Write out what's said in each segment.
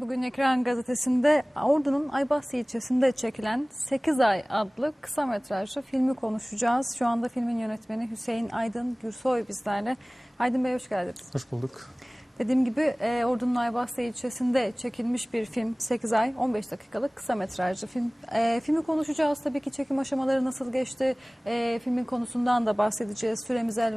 Bugün Ekran Gazetesi'nde Ordu'nun Aybassı ilçesinde çekilen 8 Ay adlı kısa metrajlı filmi konuşacağız. Şu anda filmin yönetmeni Hüseyin Aydın Gürsoy bizlerle. Aydın Bey hoş geldiniz. Hoş bulduk. Dediğim gibi e, Ordu'nun Aybassı ilçesinde çekilmiş bir film. 8 ay 15 dakikalık kısa metrajlı film. E, filmi konuşacağız. Tabii ki çekim aşamaları nasıl geçti? E, filmin konusundan da bahsedeceğiz. Süremiz el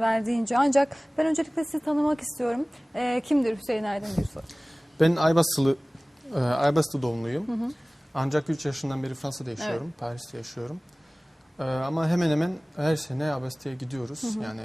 verdiğince. Ancak ben öncelikle sizi tanımak istiyorum. E, kimdir Hüseyin Aydın Gürsoy? Ben Aybastılı, e, Aybasты doğumluyum. Ancak 3 yaşından beri Fransa'da yaşıyorum, Paris'te yaşıyorum. E, ama hemen hemen her sene Aybastı'ya gidiyoruz. Yani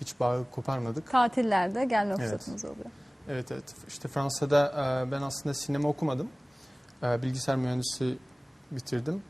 hiç bağı koparmadık. Tatillerde gelme Evet. fırsatımız oluyor. Evet evet. İşte Fransa'da e, ben aslında sinema okumadım. E, bilgisayar mühendisi bitirdim.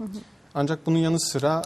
Ancak bunun yanı sıra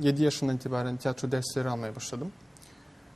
e, 7 yaşından itibaren tiyatro dersleri almaya başladım.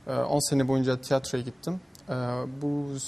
E, 10 sene boyunca tiyatroya gittim. E, bu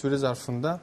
süre zarfında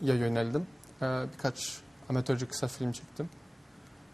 sinemaya yöneldim. E, birkaç amatörce kısa film çektim.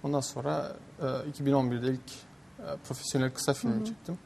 Ondan sonra e, 2011'de ilk e, profesyonel kısa filmi çektim.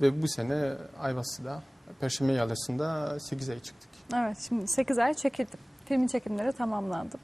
Ve bu sene Ayvası'da, Perşembe Yalası'nda 8 ay çıktık. Evet şimdi 8 ay çekildi. Filmin çekimleri tamamlandı.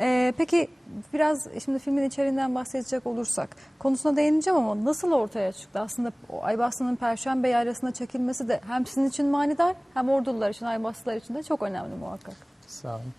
Ee, peki biraz şimdi filmin içeriğinden bahsedecek olursak konusuna değineceğim ama nasıl ortaya çıktı? Aslında o Aybastı'nın Perşembe Yaylası'nda çekilmesi de hem sizin için manidar hem Ordulular için, Aybastılar için de çok önemli muhakkak. Sağ olun.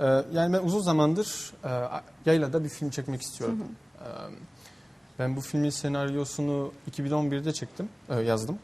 Ee, yani ben uzun zamandır e, yaylada bir film çekmek istiyorum. Ee, ben bu filmin senaryosunu 2011'de çektim, e, yazdım.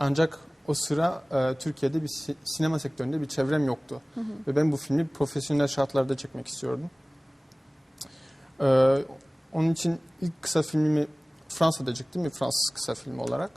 Ancak o sıra e, Türkiye'de bir si- sinema sektöründe bir çevrem yoktu. Ve ben bu filmi profesyonel şartlarda çekmek istiyordum. Ee, onun için ilk kısa filmimi Fransa'da çektim, bir Fransız kısa filmi olarak.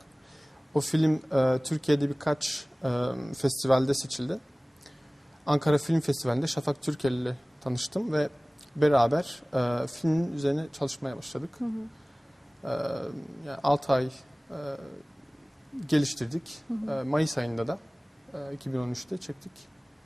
O film e, Türkiye'de birkaç e, festivalde seçildi. Ankara Film Festivali'nde Şafak Türkeli ile tanıştım ve beraber e, filmin üzerine çalışmaya başladık. E, yani 6 ay e, geliştirdik. E, Mayıs ayında da e, 2013'te çektik.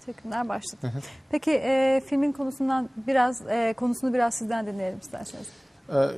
Çekimler başladı. Hı hı. Peki e, filmin konusundan biraz e, konusunu biraz sizden dinleyelim isterseniz. E,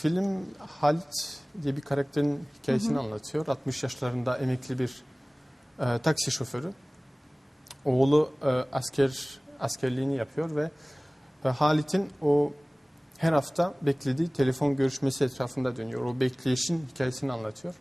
film Halit diye bir karakterin hikayesini anlatıyor. 60 yaşlarında emekli bir e, taksi şoförü. Oğlu e, asker askerliğini yapıyor ve e, Halit'in o her hafta beklediği telefon görüşmesi etrafında dönüyor. O bekleyişin hikayesini anlatıyor.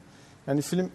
Yani film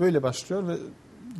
böyle başlıyor ve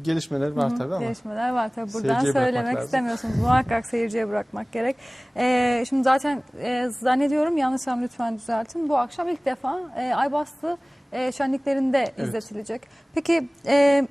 gelişmeler var tabii ama Gelişmeler var tabii. Buradan söylemek istemiyorsunuz. Muhakkak seyirciye bırakmak gerek. Ee, şimdi zaten e, zannediyorum yanlışsam lütfen düzeltin. Bu akşam ilk defa e, Aybastı e, şenliklerinde Evet. izletilecek. Peki e,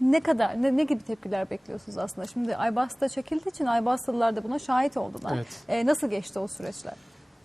ne kadar, ne, ne gibi tepkiler bekliyorsunuz aslında? Şimdi Aybastı'da çekildiği için Aybastılılar da buna şahit oldular. Evet. E, nasıl geçti o süreçler?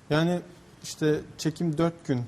Yani işte çekim 4 gün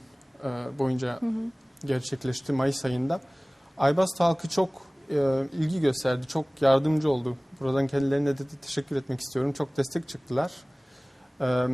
e, boyunca gerçekleşti Mayıs ayında. Aybast halkı çok e, ilgi gösterdi, çok yardımcı oldu. Buradan kendilerine de teşekkür etmek istiyorum. Çok destek çıktılar. E,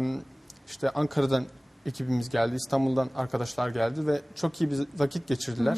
işte Ankara'dan ekibimiz geldi, İstanbul'dan arkadaşlar geldi ve çok iyi bir vakit geçirdiler.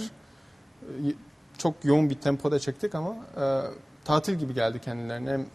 E, çok yoğun bir tempoda çektik ama e, tatil gibi geldi kendilerine. Hem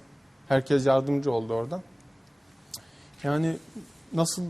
herkes yardımcı oldu orada. Yani nasıl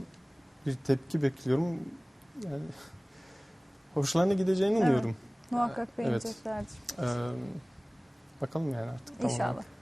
bir tepki bekliyorum? Yani hoşlarına gideceğini Evet. umuyorum. Muhakkak Evet. beğeneceklerdir. Ee, bakalım yani artık. tam İnşallah.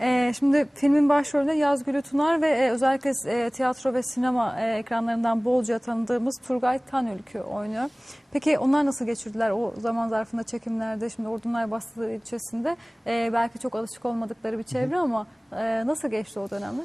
Ee, şimdi filmin başrolünde Yazgül Tunar ve e, özellikle e, tiyatro ve sinema e, ekranlarından bolca tanıdığımız Turgay Tanülkü oynuyor. Peki onlar nasıl geçirdiler o zaman zarfında çekimlerde? Şimdi Ordunay Bastığı ilçesinde e, belki çok alışık olmadıkları bir çevre ama e, nasıl geçti o dönemler?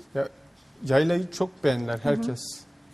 Yaylayı çok beğendiler herkes.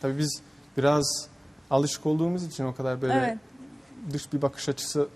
Tabii biz biraz alışık olduğumuz için o kadar böyle Evet. dış bir bakış açısı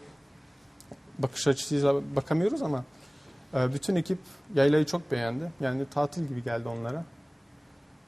bakış açısıyla bakamıyoruz ama bütün ekip yaylayı çok beğendi. Yani tatil gibi geldi onlara.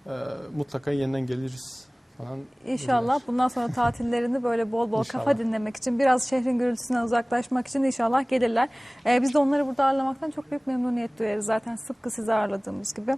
E, mutlaka yeniden geliriz falan. İnşallah dediler. bundan sonra tatillerini böyle bol bol kafa İnşallah. dinlemek için, biraz şehrin gürültüsünden uzaklaşmak için inşallah gelirler. Ee, biz de onları burada ağırlamaktan çok büyük memnuniyet duyarız zaten sıpkı sizi ağırladığımız gibi.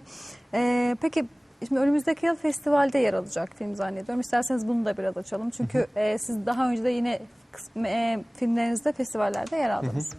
Ee, peki şimdi önümüzdeki yıl festivalde yer alacak film zannediyorum. İsterseniz bunu da biraz açalım. Çünkü e, siz daha önce de yine e, filmlerinizde festivallerde yer aldınız.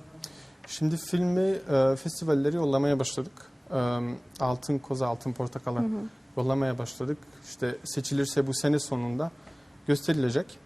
Şimdi filmi e, festivallere yollamaya başladık. E, Altın Koza, Altın Portakal'a yollamaya başladık. İşte seçilirse bu sene sonunda gösterilecek.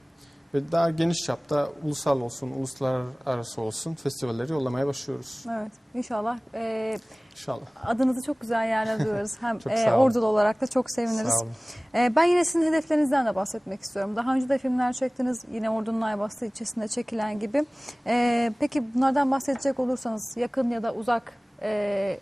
Ve daha geniş çapta ulusal olsun, uluslararası olsun festivalleri yollamaya başlıyoruz. Evet. İnşallah e, İnşallah. adınızı çok güzel yerlerde duyuyoruz. Hem e, ordulu olarak da çok seviniriz. Sağ olun. E, ben yine sizin hedeflerinizden de bahsetmek istiyorum. Daha önce de filmler çektiniz. Yine Ordu'nun Aybastı ilçesinde çekilen gibi. E, peki bunlardan bahsedecek olursanız yakın ya da uzak e,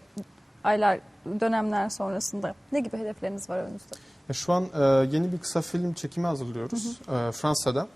aylar, dönemler sonrasında ne gibi hedefleriniz var önünüzde? E, Şu an e, yeni bir kısa film çekimi hazırlıyoruz E, Fransa'da.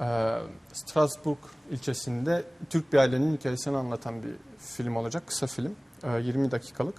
E, Strasbourg ilçesinde Türk bir ailenin hikayesini anlatan bir film olacak. Kısa film. e, 20 dakikalık.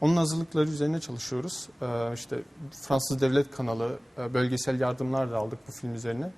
Onun hazırlıkları üzerine çalışıyoruz. E, işte Fransız Devlet Kanalı e, bölgesel yardımlar da aldık bu film üzerine.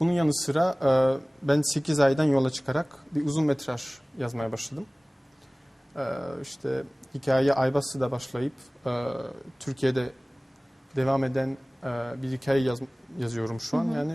Bunun yanı sıra e, ben 8 aydan yola çıkarak bir uzun metraj yazmaya başladım. E, işte hikaye Aybastı'da başlayıp e, Türkiye'de devam eden e, bir hikaye yaz- yazıyorum şu an. Hı hı. Yani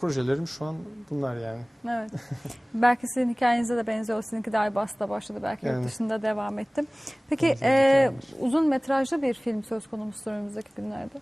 projelerim şu an bunlar yani. Evet. belki sizin hikayenize de benziyor. Sizinki de Aybas'ta başladı. Belki Yani. yurt dışında devam etti. Peki e, uzun metrajlı bir film söz konusu önümüzdeki günlerde.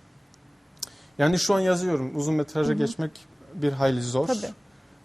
Yani şu an yazıyorum. Uzun metraja Hı hı. geçmek bir hayli zor. Tabii.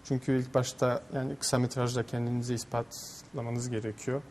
Çünkü ilk başta yani kısa metrajda kendinizi ispatlamanız gerekiyor.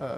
E,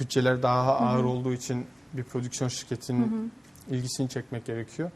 bütçeler daha ağır hı. olduğu için bir prodüksiyon Hı şirketinin hı. ilgisini çekmek gerekiyor.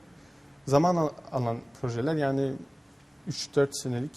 Zaman al- alan projeler yani 3-4 senelik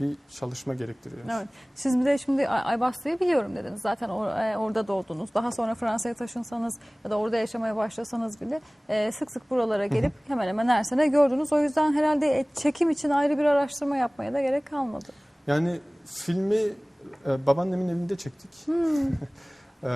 bir çalışma gerektiriyor. Evet. Siz bir de şimdi Ay- Aybastı'yı biliyorum dediniz. Zaten or- e, orada doğdunuz. Daha sonra Fransa'ya taşınsanız ya da orada yaşamaya başlasanız bile e, sık sık buralara gelip hemen hemen her sene gördünüz. O yüzden herhalde e, çekim için ayrı bir araştırma yapmaya da gerek kalmadı. Yani filmi e, babaannemin evinde çektik. Hmm. E,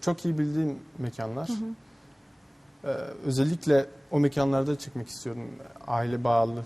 çok iyi bildiğim mekanlar. Hı hı. E, özellikle o mekanlarda çekmek istiyorum. Aile bağlı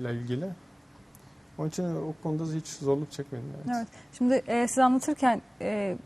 ile ilgili. Onun için o konuda hiç zorluk çekmedim. Evet. Evet. Şimdi e, siz anlatırken e,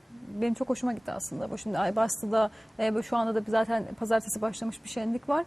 benim çok hoşuma gitti aslında. Bu şimdi Aybastı'da e, şu anda da zaten pazartesi başlamış bir şenlik var.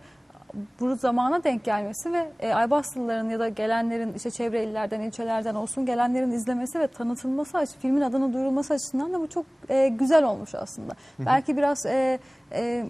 Bu zamana denk gelmesi ve e, Aybastılıların ya da gelenlerin işte çevre illerden, ilçelerden olsun gelenlerin izlemesi ve tanıtılması, filmin adını duyurulması açısından da bu çok e, güzel olmuş aslında. hı. Belki biraz e, e,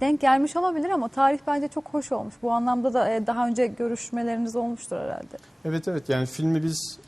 denk gelmiş olabilir ama tarih bence çok hoş olmuş. Bu anlamda da e, daha önce görüşmeleriniz olmuştur herhalde. Evet evet yani filmi biz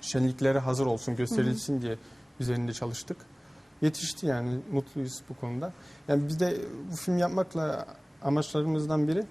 şenliklere hazır olsun gösterilsin diye üzerinde çalıştık. Yetişti yani mutluyuz bu konuda. Yani biz de bu film yapmakla amaçlarımızdan biri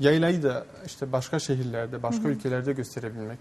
yaylayı da işte başka şehirlerde, başka Hı hı. ülkelerde gösterebilmek.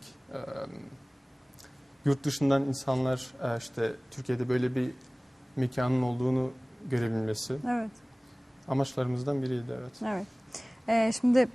Yurt dışından insanlar işte Türkiye'de böyle bir mekanın olduğunu görebilmesi Evet. Amaçlarımızdan biriydi evet. Evet. Ee, şimdi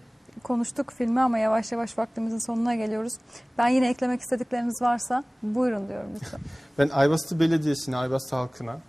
konuştuk filmi ama yavaş yavaş vaktimizin sonuna geliyoruz. Ben yine eklemek istedikleriniz varsa buyurun diyorum lütfen. Ben Ayvaslı Belediyesi'ne, Ayvaslı halkına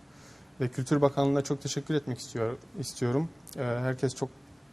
ve Kültür Bakanlığı'na çok teşekkür etmek istiyor, istiyorum. Ee, herkes çok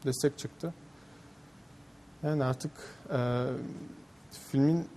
destek çıktı. Yani artık e, filmin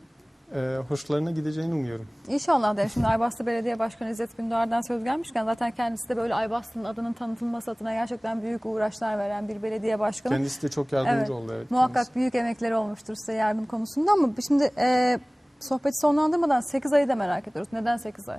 e, hoşlarına gideceğini umuyorum. İnşallah derim. Şimdi Aybastı Belediye Başkanı İzzet Gündoğar'dan söz gelmişken zaten kendisi de böyle Aybastı'nın adının tanıtılması adına gerçekten büyük uğraşlar veren bir belediye başkanı. Kendisi de çok yardımcı Evet, oldu. Evet, Muhakkak kendisi. büyük emekleri olmuştur size yardım konusunda ama şimdi e, sohbeti sonlandırmadan 8 ayı da merak ediyoruz. Neden 8 ay?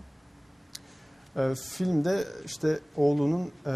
Ee, filmde işte oğlunun e,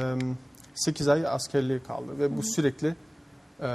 8 ay askerliği kaldı ve bu sürekli e,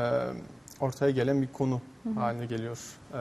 ortaya gelen bir konu haline geliyor.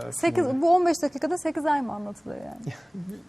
e, 8, filmde. bu 15 dakikada 8 ay mı anlatılıyor yani?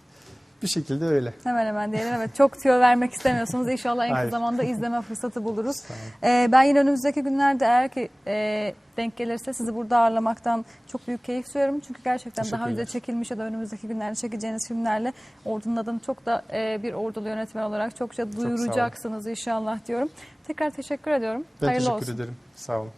Bir şekilde öyle. Hemen hemen diyelim. Evet çok tüyo vermek istemiyorsunuz. İnşallah en kısa zamanda izleme fırsatı buluruz. Ee, ben yine önümüzdeki günlerde eğer ki e, denk gelirse sizi burada ağırlamaktan çok büyük keyif duyuyorum. Çünkü gerçekten daha önce çekilmiş ya da önümüzdeki günlerde çekeceğiniz filmlerle Ordu'nun adını çok da e, bir ordulu yönetmen olarak çokça olun. duyuracaksınız inşallah diyorum. Tekrar teşekkür ediyorum. Ben Hayırlı teşekkür olsun. ederim. Sağ olun.